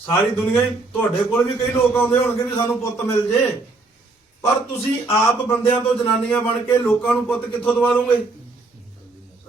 ਸਾਰੀ ਦੁਨੀਆ ਹੀ ਤੁਹਾਡੇ ਕੋਲ ਵੀ ਕਈ ਲੋਕ ਆਉਂਦੇ ਹੋਣਗੇ ਵੀ ਸਾਨੂੰ ਪੁੱਤ ਮਿਲ ਜੇ। ਪਰ ਤੁਸੀਂ ਆਪ ਬੰਦਿਆਂ ਤੋਂ ਜਨਾਨੀਆਂ ਬਣ ਕੇ ਲੋਕਾਂ ਨੂੰ ਪੁੱਤ ਕਿੱਥੋਂ ਦਵਾ ਦੋਗੇ?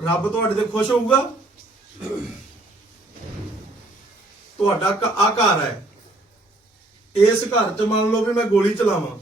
ਰੱਬ ਤੁਹਾਡੇ ਤੇ ਖੁਸ਼ ਹੋਊਗਾ। ਤੁਹਾਡਾ ਆ ਘਰ ਹੈ। ਇਸ ਘਰ 'ਚ ਮੰਨ ਲਓ ਵੀ ਮੈਂ ਗੋਲੀ ਚਲਾਵਾਂ।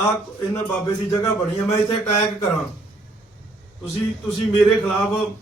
ਆ ਇਹਨਾਂ ਬਾਬੇ ਦੀ ਜਗ੍ਹਾ ਬਣੀ ਹੈ, ਮੈਂ ਇੱਥੇ ਅਟੈਕ ਕਰਾਂ। ਤੁਸੀਂ ਤੁਸੀਂ ਮੇਰੇ ਖਿਲਾਫ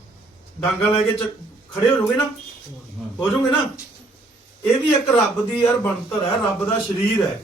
ਡਾਂਗਾ ਲੈ ਕੇ ਚ- ਖੜੇ ਹੋ ਜਾਓਗੇ ਨਾ? ਹੋ ਜਾਓਗੇ ਨਾ। ਇਹ ਵੀ ਇੱਕ ਰੱਬ ਦੀ ਯਾਰ ਬਣਤਰ ਹੈ, ਰੱਬ ਦਾ ਸ਼ਰੀਰ ਹੈ।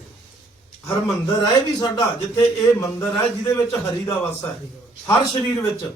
ਹਰਮੰਦਰ ਹੈ ਇਹ ਵੀ ਸਾਡਾ, ਜਿੱਥੇ ਇਹ ਮੰਦਰ ਹੈ, ਜਿਹਦੇ ਵਿੱਚ ਹਰੀ ਦਾ ਵਾਸਾ ਹੈ। ਹਰ ਸ਼ਰੀਰ ਵਿੱਚ।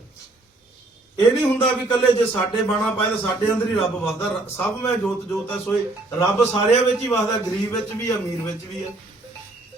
ਇਹ ਨਹੀਂ ਹੁੰਦਾ ਵੀ ਕੱਲੇ ਜੇ ਸਾਡੇ ਬਾਣਾ ਪਾਏ ਤਾਂ ਸਾਡੇ ਅੰਦਰ ਹੀ ਰੱਬ ਵਸਦਾ। ਸਭ ਮੈਂ ਜੋਤ ਜੋਤ ਹੈ, ਸੋਏ ਰੱਬ ਸਾਰਿਆਂ ਵਿੱਚ ਹੀ ਵਸਦਾ, ਗਰੀਬ ਵਿੱਚ ਵੀ, ਅਮੀਰ ਵਿੱਚ ਵੀ ਹੈ।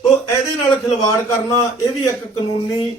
ਤੋ ਇਹਦੇ ਨਾਲ ਖਿਲਵਾੜ ਕਰਨਾ, ਇਹ ਵੀ ਇੱਕ ਕਾਨੂੰਨੀ,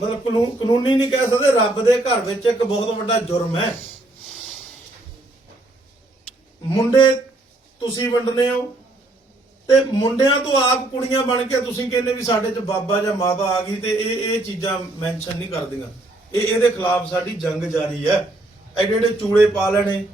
ਮਤਲਬ ਕਾਨੂੰਨ- ਕਾਨੂੰਨੀ ਨਹੀਂ ਕਹਿ ਸਕਦੇ, ਰੱਬ ਦੇ ਘਰ ਵਿੱਚ ਇੱਕ ਬਹੁਤ ਵੱਡਾ ਜੁਰਮ ਹੈ। ਮੁੰਡੇ ਤੁਸੀਂ ਵੰਡਨੇ ਹੋ ਤੇ ਮੁੰਡਿਆਂ ਤੋਂ ਆਪ ਕੁੜੀਆਂ ਬਣ ਕੇ ਤੁਸੀਂ ਕਹਿੰਦੇ ਵੀ ਸਾਡੇ ਚ ਬਾਬਾ ਜਾਂ ਮਾਤਾ ਆ ਗਈ ਤੇ ਇਹ ਇਹ ਚੀਜ਼ਾਂ ਮੈਂਸ਼ਨ ਨਹੀਂ ਕਰਦੀਆਂ। ਇਹ ਇਹਦੇ ਖਿਲਾਫ ਸਾਡੀ ਜੰਗ ਜਾਰੀ ਹੈ। ਐਡੇ ਐਡੇ ਚੂੜੇ ਪਾ ਲੈਣੇ।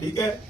ਠੀਕ ਹੈ?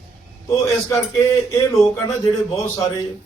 ਤੋਂ ਇਸ ਕਰਕੇ ਇਹ ਲੋਕ ਆ ਨਾ ਜਿਹੜੇ ਬਹੁਤ ਸਾਰੇ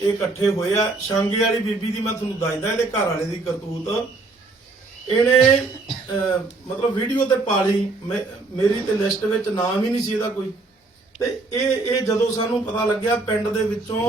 ਇਹ ਇਕੱਠੇ ਹੋਏ ਆ। ਸ਼ਾਂਗੇ ਵਾਲੀ ਬੀਬੀ ਦੀ ਮੈਂ ਤੁਹਾਨੂੰ ਦੱਸਦਾ, ਇਹਦੇ ਘਰ ਵਾਲੇ ਦੀ ਕਰਤੂਤ। ਇਹਨੇ ਮਤਲਬ ਵੀਡੀਓ ਤੇ ਪਾ ਲਈ। ਮੇ- ਮੇਰੀ ਤੇ ਲਿਸਟ ਵਿੱਚ ਨਾਮ ਹੀ ਨਹੀਂ ਸੀ ਇਹਦਾ ਕੋਈ। ਤੇ ਇਹ ਇਹ ਜਦੋਂ ਸਾਨੂੰ ਪਤਾ ਲੱਗਿਆ ਪਿੰਡ ਦੇ ਵਿੱਚੋਂ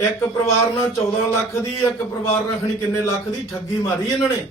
ਇੱਕ ਪਰਿਵਾਰ ਨਾਲ 14 ਲੱਖ ਦੀ, ਇੱਕ ਪਰਿਵਾਰ ਨਾਲ ਖਣੀ ਕਿੰਨੇ ਲੱਖ ਦੀ ਠੱਗੀ ਮਾਰੀ ਇਹਨਾਂ ਨੇ।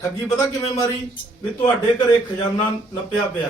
ਠੱਗੀ ਪਤਾ ਕਿਵੇਂ ਮਾਰੀ? ਵੀ ਤੁਹਾਡੇ ਘਰੇ ਖਜ਼ਾਨਾ ਨੱਪਿਆ ਪਿਆ।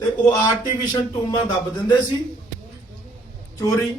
ਤੇ ਉਹ ਆਰਟੀਫੀਸ਼ਲ ਟੂਮਾਂ ਦੱਬ ਦਿੰਦੇ ਸੀ ਚੋਰੀ।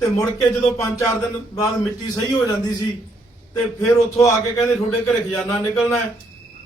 ਤੇ ਮੁੜ ਕੇ ਜਦੋਂ 5-4 ਦਿਨ ਬਾਅਦ ਮਿੱਟੀ ਸਹੀ ਹੋ ਜਾਂਦੀ ਸੀ, ਤੇ ਫਿਰ ਉੱਥੋਂ ਆ ਕੇ ਕਹਿੰਦੇ ਤੁਹਾਡੇ ਘਰੇ ਖਜ਼ਾਨਾ ਨਿਕਲਣਾ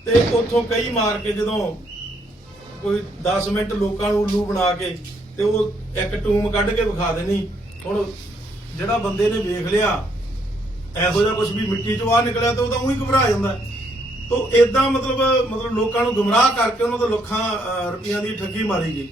ਤੇ ਉੱਥੋਂ ਕਈ ਮਾਰ ਕੇ ਜਦੋਂ ਕੋਈ 10 ਮਿੰਟ ਲੋਕਾਂ ਨੂੰ ਉੱਲੂ ਬਣਾ ਕੇ ਤੇ ਉਹ ਇੱਕ ਟੂਮ ਕੱਢ ਕੇ ਵਿਖਾ ਦੇਣੀ। ਹੁਣ ਜਿਹੜਾ ਬੰਦੇ ਨੇ ਵੇਖ ਲਿਆ ਇਹੋ ਜਿਹਾ ਕੁਝ ਵੀ ਮਿੱਟੀ ਚੋਂ ਆ ਨਿਕਲਿਆ ਤੇ ਉਹ ਤਾਂ ਉਹੀ ਘਬਰਾ ਜਾਂਦਾ। ਤੋ ਇਦਾਂ ਮਤਲਬ ਮਤਲਬ ਲੋਕਾਂ ਨੂੰ ਗੁੰਮਰਾਹ ਕਰਕੇ ਉਹਨਾਂ ਤੋਂ ਲੱਖਾਂ ਅਹ, ਰੁਪਈਆਂ ਦੀ ਠੱਗੀ ਮਾਰੀ ਗਈ।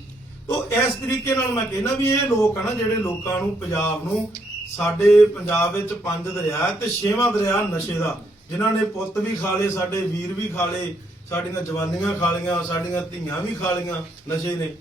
ਤੋ ਇਸ ਤਰੀਕੇ ਨਾਲ ਮੈਂ ਕਹਿੰਦਾ ਵੀ ਇਹ ਲੋਕ ਆ ਨਾ ਜਿਹੜੇ ਲੋਕਾਂ ਨੂੰ ਪੰਜਾਬ ਨੂੰ ਸਾਡੇ ਪੰਜਾਬ ਵਿੱਚ ਪੰਜ ਦਰਿਆ ਤੇ ਛੇਵਾਂ ਦਰਿਆ ਨਸ਼ੇ ਦਾ ਜਿਨ੍ਹਾਂ ਨੇ ਪੁੱਤ ਵੀ ਖਾ ਲਏ ਸਾਡੇ ਵੀਰ ਵੀ ਖਾ ਲਏ ਸਾਡੀਆਂ ਜਵਾਨੀਆਂ ਖਾਲੀਆਂ ਸਾਡੀਆਂ ਧੀਆਂ ਵੀ ਖਾਲੀਆਂ ਨਸ਼ੇ ਨੇ।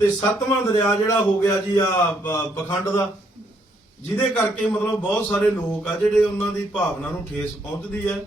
ਤੇ ਸੱਤਵਾਂ ਦਰਿਆ ਜਿਹੜਾ ਹੋ ਗਿਆ ਜੀ ਆ, ਬ- ਪਖੰਡ ਦਾ, ਜਿਹਦੇ ਕਰਕੇ ਮਤਲਬ ਬਹੁਤ ਸਾਰੇ ਲੋਕ ਆ ਜਿਹੜੇ ਉਹਨਾਂ ਦੀ ਭਾਵਨਾ ਨੂੰ ਠੇਸ ਪਹੁੰਚਦੀ ਹੈ।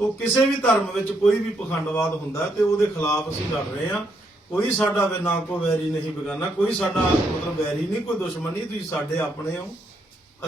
ਉਹ ਕਿਸੇ ਵੀ ਧਰਮ ਵਿੱਚ ਕੋਈ ਵੀ ਪਖੰਡਵਾਦ ਹੁੰਦਾ ਤੇ ਉਹਦੇ ਖਿਲਾਫ ਅਸੀਂ ਲੜ ਰਹੇ ਹਾਂ। ਕੋਈ ਸਾਡਾ ਵੀ, ਨਾ ਕੋ ਵੈਰੀ ਨਹੀਂ ਬਗਾਨਾ, ਕੋਈ ਸਾਡਾ ਮਤਲਬ ਵੈਰੀ ਨਹੀਂ, ਕੋਈ ਦੁਸ਼ਮਣ ਨਹੀਂ ਤੁਸੀਂ ਸਾਡੇ ਆਪਣੇ ਹੋ।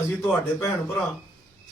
ਅਸੀਂ ਤੁਹਾਡੇ ਭੈਣ ਭਰਾ।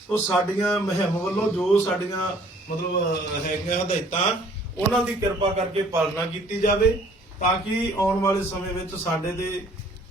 ਉਹ ਸਾਡੀਆਂ ਮੁਹਿੰਮ ਵੱਲੋਂ ਜੋ ਸਾਡੀਆਂ ਮਤਲਬ ਹੈਗੀਆਂ ਹਦਾਇਤਾਂ ਉਹਨਾਂ ਦੀ ਕਿਰਪਾ ਕਰਕੇ ਪਾਲਣਾ ਕੀਤੀ ਜਾਵੇ ਤਾਂ ਕਿ ਆਉਣ ਵਾਲੇ ਸਮੇਂ ਵਿੱਚ ਸਾਡੇ ਤੇ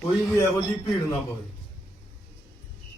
ਕੋਈ ਵੀ ਇਹੋ ਜਿਹੀ ਭੀੜ ਨਾ ਪਵੇ।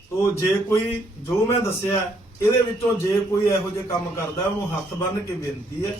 ਤੋ ਜੇ ਕੋਈ, ਜੋ ਮੈਂ ਦੱਸਿਆ, ਇਹਦੇ ਵਿੱਚੋਂ ਜੇ ਕੋਈ ਇਹੋ ਜਿਹੇ ਕੰਮ ਕਰਦਾ, ਉਹਨੂੰ ਹੱਥ ਬੰਨ ਕੇ ਬੇਨਤੀ ਹੈ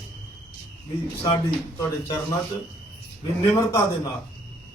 ਵੀ ਸਾਡੀ, ਤੁਹਾਡੇ ਚਰਨਾਂ 'ਚ ਵੀ ਨਿਮਰਤਾ ਦੇ ਨਾਲ,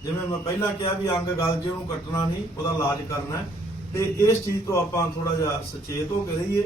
ਜਿਵੇਂ ਮੈਂ ਪਹਿਲਾਂ ਕਿਹਾ ਵੀ ਅੰਗ ਗਲ ਜੇ ਉਹਨੂੰ ਕੱਟਣਾ ਨਹੀਂ, ਉਹਦਾ ਇਲਾਜ ਕਰਨਾ ਤੇ ਇਸ ਚੀਜ਼ ਤੋਂ ਆਪਾਂ ਥੋੜਾ ਜਿਹਾ ਸੁਚੇਤ ਹੋ ਕੇ ਰਹੀਏ।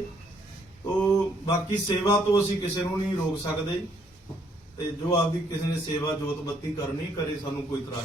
ਤੋ ਬਾਕੀ ਸੇਵਾ ਤੋਂ ਅਸੀਂ ਕਿਸੇ ਨੂੰ ਨਹੀਂ ਰੋਕ ਸਕਦੇ। ਤੇ ਜੋ ਆਪਦੀ ਕਿਸੇ ਨੇ ਸੇਵਾ ਜੋਤ ਬੱਤੀ ਕਰਨੀ, ਕਰੇ ਸਾਨੂੰ ਕੋਈ ਤਰ੍ਹਾਂ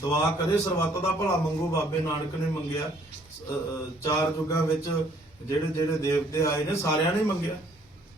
ਦੁਆ ਕਰੇ ਸਰਬੱਤ ਦਾ ਭਲਾ ਮੰਗੋ, ਬਾਬੇ ਨਾਨਕ ਨੇ ਮੰਗਿਆ। ਚਾਰ ਯੁੱਗਾਂ ਵਿੱਚ ਜਿਹੜੇ ਜਿਹੜੇ ਦੇਵਤੇ ਆਏ ਨੇ, ਸਾਰਿਆਂ ਨੇ ਮੰਗਿਆ।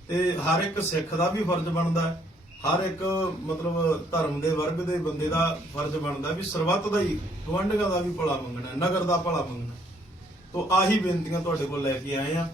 ਤੇ ਹਰ ਇੱਕ ਸਿੱਖ ਦਾ ਵੀ ਫਰਜ਼ ਬਣਦਾ ਹੈ। ਹਰ ਇੱਕ, ਮਤਲਬ, ਧਰਮ ਦੇ ਵਰਗ ਦੇ ਬੰਦੇ ਦਾ ਫਰਜ਼ ਬਣਦਾ ਵੀ ਸਰਬੱਤ ਦਾ ਹੀ ਗਵੰਡਗਾ ਦਾ ਵੀ ਭਲਾ ਮੰਗਣਾ ਨਗਰ ਦਾ ਭਲਾ ਮੰਗਣਾ ਤੋ ਆਹੀ ਬੇਨਤੀਆਂ ਤੁਹਾਡੇ ਕੋਲ ਲੈ ਕੇ ਆਏ ਆ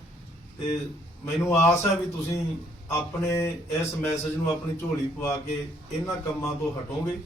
ਤੇ ਮੈਨੂੰ ਆਸ ਹੈ ਵੀ ਤੁਸੀਂ ਆਪਣੇ ਇਸ ਮੈਸੇਜ ਨੂੰ ਆਪਣੀ ਝੋਲੀ ਪਵਾ ਕੇ ਇਹਨਾਂ ਕੰਮਾਂ ਤੋਂ ਹਟੋਗੇ,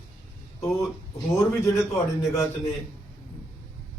ਤੋ ਹੋਰ ਵੀ ਜਿਹੜੇ ਤੁਹਾਡੀ ਨਿਗਾਹ 'ਚ ਨੇ,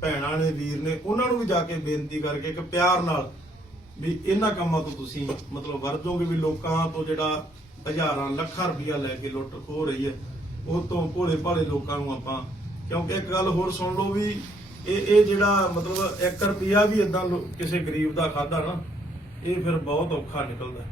ਭੈਣਾਂ ਨੇ, ਵੀਰ ਨੇ, ਉਹਨਾਂ ਨੂੰ ਵੀ ਜਾ ਕੇ ਬੇਨਤੀ ਕਰਕੇ ਇੱਕ ਪਿਆਰ ਨਾਲ ਵੀ ਇਹਨਾਂ ਕੰਮਾਂ ਤੋਂ ਤੁਸੀਂ ਮਤਲਬ ਵਰਜੋਗੇ ਵੀ ਲੋਕਾਂ ਤੋਂ ਜਿਹੜਾ ਹਜ਼ਾਰਾਂ, ਲੱਖਾਂ ਰੁਪਇਆ ਲੈ ਕੇ ਲੁੱਟ ਹੋ ਰਹੀ ਹੈ, ਉਹ ਤੋਂ ਭੋਲੇ ਭਾਲੇ ਲੋਕਾਂ ਨੂੰ ਆਪਾਂ, ਕਿਉਂਕਿ ਇੱਕ ਗੱਲ ਹੋਰ ਸੁਣ ਲਓ ਵੀ ਇਹ ਇਹ ਜਿਹੜਾ ਮਤਲਬ 1 ਰੁਪਿਆ ਵੀ ਇਦਾਂ ਕਿਸੇ ਗਰੀਬ ਦਾ ਖਾਦਾ ਨਾ, ਇਹ ਫਿਰ ਬਹੁਤ ਔਖਾ ਨਿਕਲਦਾ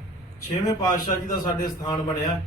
ਛੇਵੇਂ ਪਾਤਸ਼ਾਹ ਜੀ ਦਾ ਸਾਡੇ ਸਥਾਨ ਬਣਿਆ।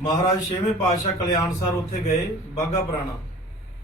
ਮਹਾਰਾਜ ਛੇਵੇਂ ਪਾਤਸ਼ਾਹ ਕਲਿਆਣਸਰ ਉੱਥੇ ਗਏ ਬਾਗਾ ਪੁਰਾਣਾ।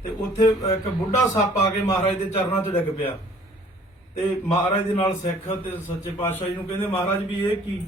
ਤੇ ਉੱਥੇ ਇੱਕ ਬੁੱਢਾ ਸੱਪ ਆ ਕੇ ਮਹਾਰਾਜ ਦੇ ਚਰਨਾਂ 'ਚ ਡਿੱਗ ਪਿਆ। ਤੇ ਮਹਾਰਾਜ ਦੇ ਨਾਲ ਸਿੱਖ ਤੇ ਸੱਚੇ ਪਾਤਸ਼ਾਹ ਜੀ ਨੂੰ ਕਹਿੰਦੇ, ਮਹਾਰਾਜ ਵੀ ਇਹ ਕੀ?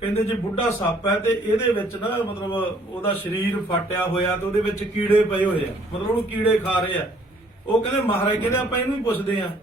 ਕਹਿੰਦੇ, ਜੇ ਬੁੱਢਾ ਸੱਪ ਹੈ ਤੇ ਇਹਦੇ ਵਿੱਚ ਨਾ ਮਤਲਬ ਉਹਦਾ ਸਰੀਰ ਫਟਿਆ ਹੋਇਆ ਤੇ ਉਹਦੇ ਵਿੱਚ ਕੀੜੇ ਪਏ ਹੋਏ ਆ। ਮਤਲਬ ਉਹਨੂੰ ਕੀੜੇ ਖਾ ਰਹੇ ਆ। ਉਹ ਕਹਿੰਦੇ, ਮਹਾਰਾਜ ਕਹਿੰਦੇ, ਆਪਾਂ ਇਹਨੂੰ ਹੀ ਪੁੱਛਦੇ ਆ।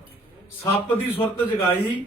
ਸੱਪ ਦੀ ਸੁਰਤ ਜਗਾਈ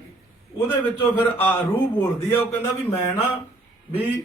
ਉਹਦੇ ਵਿੱਚੋਂ ਫਿਰ ਆ ਰੂਹ ਬੋਲਦੀ ਆ, ਉਹ ਕਹਿੰਦਾ ਵੀ ਮੈਂ ਨਾ ਵੀ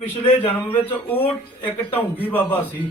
ਪਿਛਲੇ ਜਨਮ ਵਿੱਚ ਉਹ ਇੱਕ ਢੌਂਗੀ ਬਾਬਾ ਸੀ,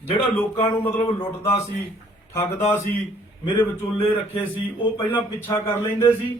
ਜਿਹੜਾ ਲੋਕਾਂ ਨੂੰ ਮਤਲਬ ਲੁੱਟਦਾ ਸੀ, ਠੱਗਦਾ ਸੀ, ਮੇਰੇ ਵਿਚੋਲੇ ਰੱਖੇ ਸੀ, ਉਹ ਪਹਿਲਾਂ ਪਿੱਛਾ ਕਰ ਲੈਂਦੇ ਸੀ,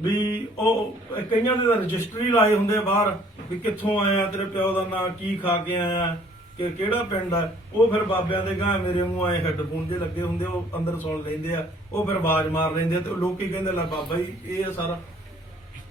ਵੀ ਉਹ ਕਈਆਂ ਦੇ ਤਾਂ ਰਜਿਸਟਰੀ ਲਾਏ ਹੁੰਦੇ ਬਾਹਰ, ਵੀ ਕਿੱਥੋਂ ਆਇਆ ਤੇਰੇ ਪਿਓ ਦਾ ਨਾਂ, ਕੀ ਖਾ ਕੇ ਆਇਆ ਕਿ ਕਿਹੜਾ ਪਿੰਡ ਆ, ਉਹ ਫਿਰ ਬਾਬਿਆਂ ਦੇ ਗਾਂ ਮੇਰੇ ਮੂੰਹ ਆਏ ਹੈੱਡਫੋਨ ਜੇ ਲੱਗੇ ਹੁੰਦੇ ਉਹ ਅੰਦਰ ਸੁਣ ਲੈਂਦੇ ਆ, ਉਹ ਫਿਰ ਆਵਾਜ਼ ਮਾਰ ਲੈਂਦੇ ਆ ਤੇ ਲੋਕੀ ਕਹਿੰਦੇ ਲੈ ਬਾਬਾ ਜੀ, ਇਹ ਆ ਸਾਰਾ।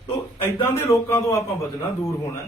ਤੋ ਐਦਾਂ ਦੇ ਲੋਕਾਂ ਤੋਂ ਆਪਾਂ ਬਚਣਾ ਦੂਰ ਹੋਣਾ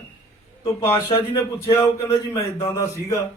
ਤੋ ਪਾਤਸ਼ਾਹ ਜੀ ਨੇ ਪੁੱਛਿਆ, ਉਹ ਕਹਿੰਦਾ ਜੀ, ਮੈਂ ਇਦਾਂ ਦਾ ਸੀਗਾ।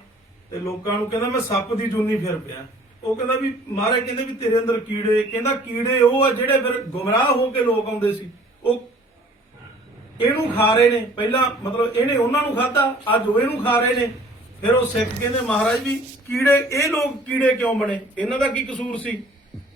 ਤੇ ਲੋਕਾਂ ਨੂੰ ਕਹਿੰਦਾ, ਮੈਂ ਸੱਪ ਦੀ ਜੂਨੀ ਫਿਰ ਪਿਆ। ਉਹ ਕਹਿੰਦਾ ਵੀ, ਮਹਾਰਾਜ ਕਹਿੰਦੇ ਵੀ ਤੇਰੇ ਅੰਦਰ ਕੀੜੇ, ਕਹਿੰਦਾ ਕੀੜੇ ਉਹ ਆ ਜਿਹੜੇ ਫਿਰ ਗੁੰਮਰਾਹ ਹੋ ਕੇ ਲੋਕ ਆਉਂਦੇ ਸੀ। ਉਹ ਇਹਨੂੰ ਖਾ ਰਹੇ ਨੇ। ਪਹਿਲਾਂ ਮਤਲਬ ਇਹਨੇ ਉਹਨਾਂ ਨੂੰ ਖਾਦਾ ਅੱਜ ਉਹ ਇਹਨੂੰ ਖਾ ਰਹੇ ਨੇ। ਫਿਰ ਉਹ ਸਿੱਖ ਕਹਿੰਦੇ, ਮਹਾਰਾਜ ਵੀ ਕੀੜੇ, ਇਹ ਲੋਕ ਕੀੜੇ ਕਿਉਂ ਬਣੇ? ਇਹਨਾਂ ਦਾ ਕੀ ਕਸੂਰ ਸੀ?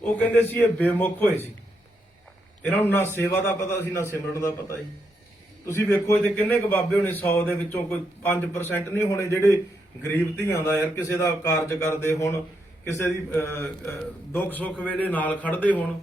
ਉਹ ਕਹਿੰਦੇ ਸੀ, ਇਹ ਬੇਮੁਖ ਹੋਏ ਸੀ। ਇਹਨਾਂ ਨੂੰ ਨਾ ਸੇਵਾ ਦਾ ਪਤਾ ਸੀ, ਨਾ ਸਿਮਰਨ ਦਾ ਪਤਾ ਸੀ। ਤੁਸੀਂ ਵੇਖੋ, ਇਹਦੇ ਕਿੰਨੇ ਕੁ ਬਾਬੇ ਹੋਣੇ 100 ਦੇ ਵਿੱਚੋਂ ਕੋਈ 5% ਨਹੀਂ ਹੋਣੇ ਜਿਹੜੇ ਗਰੀਬ ਧੀਆਂ ਦਾ, ਯਾਰ ਕਿਸੇ ਦਾ ਕਾਰਜ ਕਰਦੇ ਹੋਣ, ਕਿਸੇ ਦੀ ਦੁੱਖ ਸੁੱਖ ਵੇਲੇ ਨਾਲ ਖੜਦੇ ਹੋਣ।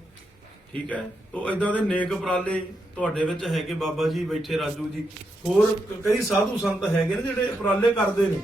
ਠੀਕ ਹੈ? ਤੋਂ ਇਦਾਂ ਦੇ ਨੇਕ ਉਪਰਾਲੇ ਤੁਹਾਡੇ ਵਿੱਚ ਹੈਗੇ ਬਾਬਾ ਜੀ, ਬੈਠੇ ਰਾਜੂ ਜੀ। ਹੋਰ ਕਈ ਸਾਧੂ ਸੰਤ ਹੈਗੇ ਨੇ ਜਿਹੜੇ ਉਪਰਾਲੇ ਕਰਦੇ ਨੇ।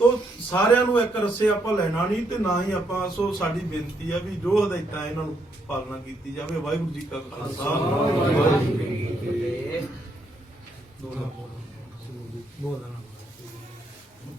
ਤੋ ਸਾਰਿਆਂ ਨੂੰ ਇੱਕ ਰਸੇ ਆਪਾਂ ਲੈਣਾ ਨਹੀਂ ਤੇ ਨਾ ਹੀ ਆਪਾਂ ਸੋ ਸਾਡੀ ਬੇਨਤੀ ਆ ਵੀ ਜੋ ਹਦਾਇਤਾਂ ਇਹਨਾਂ ਨੂੰ ਪਾਲਣਾ ਕੀਤੀ ਜਾਵੇ ਵਾਹਿਗੁਰੂ ਜੀ ਕਾ ਖਾਲਸਾ ਵਾਹਿਗੁਰੂ ਜੀ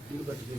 ਕੀ ਫਤਿਹ